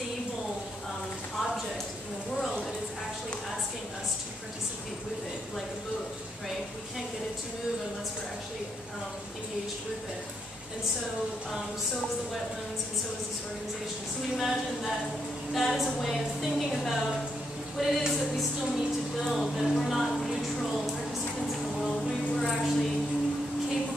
stable um, object in the world, but it's actually asking us to participate with it, like a boat, right? We can't get it to move unless we're actually um, engaged with it. And so, um, so is the wetlands, and so is this organization. So we imagine that that is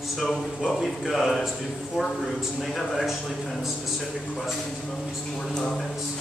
So what we've got is we have four groups, and they have actually kind of specific questions about these four topics.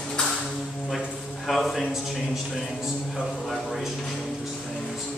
Like how things change things, how collaboration changes things,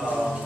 um,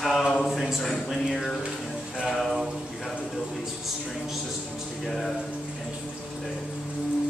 how things are linear, and how you have to build these strange systems to get at anything today.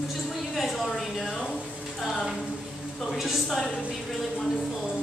Which is what you guys already know, um, but we just is- thought it would be really wonderful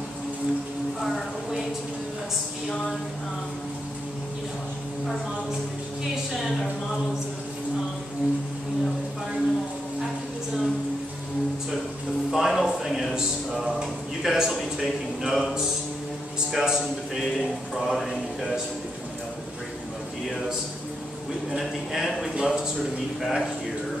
So the final thing is, um, you guys will be taking notes, discussing, debating, prodding. You guys will be coming up with great new ideas. We, and at the end, we'd love to sort of meet back here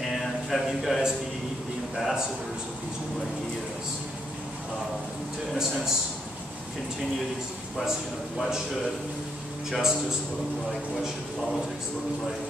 and have you guys be the ambassadors of these new ideas. Um, to, in a sense, continue this question of what should justice look like, what should politics look like,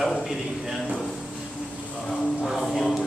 that will be the end of uh, our